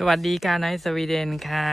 สวัสดีค่ะนายสวีเดนค่ะ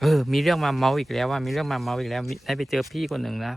เออ มีเรื่องมาเมาอีกแล้วว่ามีเรื่องมาเมาอีกแล้วได้ไปเจอพี่คนหนึ่งนะ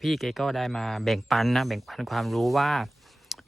พี่แกก็ได้มาแบ่งปันนะ แบ่งปันความรู้ว่า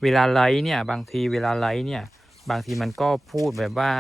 เวลาไลฟ์เนี่ย บางทีเวลาไลฟ์เนี่ย บางทีมันก็พูดแบบว่า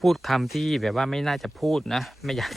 พูดคำที่แบบว่าไม่น่าจะพูดนะ ไม่อยาก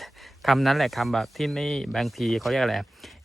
คำนั้นแหละคำแบบที่ไม่บางทีเขาเรียกอะไร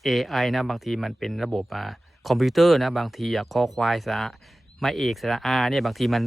AI นะ บางทีมันเป็นระบบอ่าคอมพิวเตอร์นะ บางทีอะคอควายสะไม้เอกสระอาเนี่ยบางทีมัน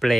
แปล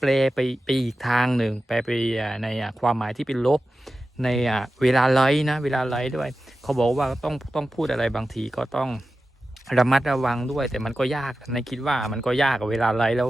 แปลไปไปอีกทางหนึ่ง แปลไปในความหมายที่เป็นลบ ในเวลาไลฟ์นะเวลาไลฟ์ด้วย เขาบอกว่าต้องต้องพูดอะไรบางทีก็ต้องระมัดระวังด้วย แต่มันก็ยากในคิดว่ามันก็ยากกับเวลาไลฟ์แล้ว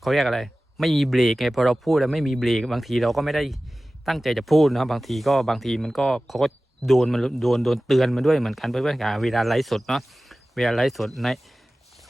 เขาเรียกอะไร ไม่มีเบรกไงพอเราพูดแล้วไม่มีเบรกบางทีเราก็ไม่ได้ตั้งใจจะพูดนะบางทีก็บางทีมันก็เขาก็โดนมันโดนโดนเตือนมาด้วยเหมือนกันเพื่อนๆกันเวลาไลฟ์สดเนาะเวลาไลฟ์สดใน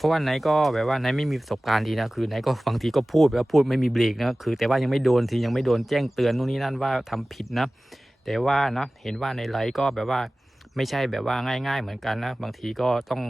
ราะว่าไนก็แบบว่าไนไม่มีประสบการณ์ดีนะคือไนก็บางทีก็พูดแบบว่าพูดไม่มีเบรกนะคือแต่ว่ายังไม่โดนทียังไม่โดนแจ้งเตือนนู่นนี่นั่นว่าทำผิดนะ แต่ว่านะเห็นว่าในไลฟ์ก็แบบว่าไม่ใช่แบบว่าง่าย ๆ เหมือนกันนะบางทีก็ต้อง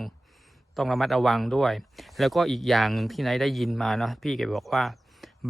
ต้องระมัดระวังด้วย แล้วก็อีกอย่างหนึ่งที่ไนได้ยินมาเนาะพี่แกบอกว่า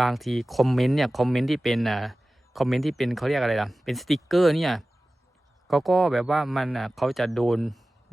บางทีคอมเมนต์เนี่ยคอมเมนต์ที่เป็นอ่าคอมเมนต์ที่เป็นเขาเรียกอะไรล่ะเป็นสติกเกอร์เนี่ยเขาก็แบบว่ามันอะเขาจะโดน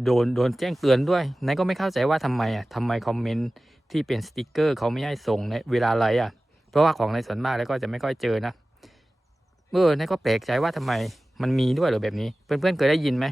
โดนโดนแจ้งเตือนด้วยนายก็ไม่เข้าใจว่าทำไมอะทำไมคอมเมนต์ที่เป็นสติกเกอร์เขาไม่ให้ส่งในเวลาไลฟ์อะ เพราะว่าของในส่วนมากแล้วก็จะไม่ค่อยเจอนะเออนายก็แปลกใจว่าทำไมมันมีด้วยหรือแบบนี้ เพื่อนๆเคยได้ยินไหม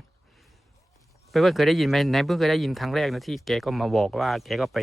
เพื่อนๆเคยได้ยินไหมนายเพิ่งเคยได้ยินครั้งแรกนะที่แกก็มาบอกว่า แกก็ไป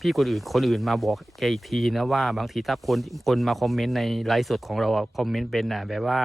พี่คนอื่นคนอื่นมาบอกแกอีกทีนะว่าบางทีถ้าคนคนมาคอมเมนต์ในไลฟ์สดของเราคอมเมนต์เป็นอะแบบว่า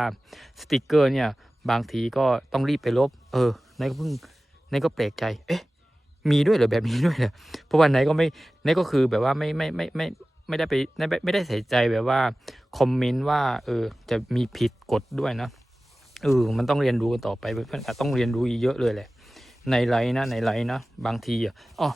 สติกเกอร์เนี่ยบางทีก็ต้องรีบไปลบ เออนายก็เพิ่ง นายก็แปลกใจ เอ๊ะ มีด้วยเหรอแบบนี้ด้วยเหรอเพราะว่านายก็ไม่นายก็คือแบบว่าไม่ไม่ไม่ไม่ไม่ได้ไปไม่ไม่ได้ใส่ใจแบบว่าคอมเมนต์ว่า เออ จะมีผิดกฎด้วยนะเออมันต้องเรียนรู้กันต่อไปเพื่อนๆอาจต้องเรียนรู้อีกเยอะเลยแหละ ในไลน์นะในไลน์นะบางทีอะอ๋อ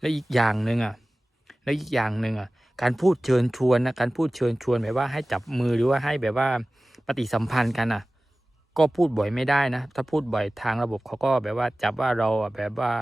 แล้วอีกอย่างหนึ่งอะ แล้วอีกอย่างหนึ่งอะ การพูดเชิญชวนนะการพูดเชิญชวนแบบว่าให้จับมือหรือว่าให้แบบว่าปฏิสัมพันธ์กันอะ ก็พูดบ่อยไม่ได้นะ ถ้าพูดบ่อยทางระบบเขาก็แบบว่าจับว่าเราแบบว่า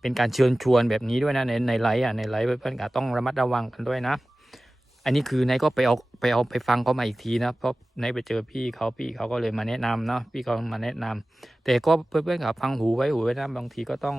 เป็นการเชิญชวนแบบนี้ด้วยนะในในไลฟ์อะในไลฟ์เพื่อนๆต้องระมัดระวังกันด้วยนะ อันนี้คือนายก็ไปเอาไปเอาไปฟังเขามาอีกทีนะเพราะนายไปเจอพี่เขาพี่เขาก็เลยมาแนะนำเนาะพี่เขามาแนะนำแต่ก็เพื่อนๆกับฟังหูไว้หูไว้นะบางทีก็ต้อง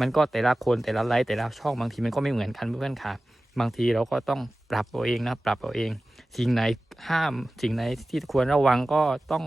มันก็แต่ละคนแต่ละไลฟ์แต่ละช่องบางทีมันก็ไม่เหมือนกันเพื่อนๆค่ะบางทีเราก็ต้องปรับตัวเองนะปรับตัวเอง สิ่งไหนห้ามสิ่งไหนที่ควรระวังก็ต้อง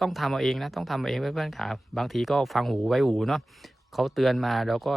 ต้องทำเอาเองนะต้องทำเอาเองเพื่อนๆค่ะบางทีก็ฟังหูไว้หูเนาะเขาเตือนมาเราก็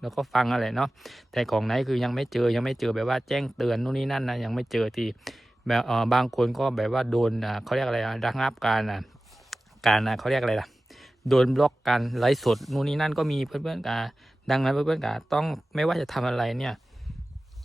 เราก็ฟังอะไรเนาะแต่ของไหนคือยังไม่เจอยังไม่เจอแบบว่าแจ้งเตือนนู่นนี่นั่นนะยังไม่เจอที่แบบบางคนก็แบบว่าโดนเขาเรียกอะไรอะระงับการอะการอะเขาเรียกอะไรล่ะโดนบล็อกการไลฟ์สดนู่นนี่นั่นก็มีเพื่อนๆกันดังนั้นเพื่อนๆกันต้องไม่ว่าจะทำอะไรเนี่ย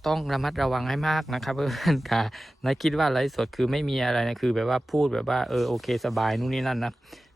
ต้องระมัดระวังให้มากนะครับเพื่อนๆค่ะนายคิดว่าไลฟ์สดคือไม่มีอะไรนะคือแบบว่าพูดแบบว่าเออโอเคสบายนู่นนี่นั่นนะ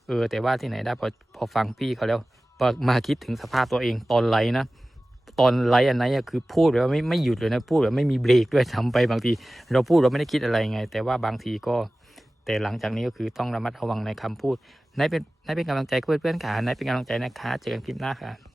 เออแต่ว่าที่ไหนได้พอพอฟังพี่เขาแล้วพอมาคิดถึงสภาพตัวเองตอนไลฟ์นะตอนไลฟ์อันนั้นคือพูดแบบว่าไม่ไม่หยุดเลยนะพูดแบบไม่มีเบรกด้วยทำไปบางที เราพูดเราไม่ได้คิดอะไรไง แต่ว่าบางทีก็ แต่หลังจากนี้ก็คือต้องระมัดระวังในคำพูดนายเป็นนายเป็นกำลังใจเพื่อนๆค่ะนายเป็นกำลังใจนะคะเจอกันคลิปหน้าค่ะ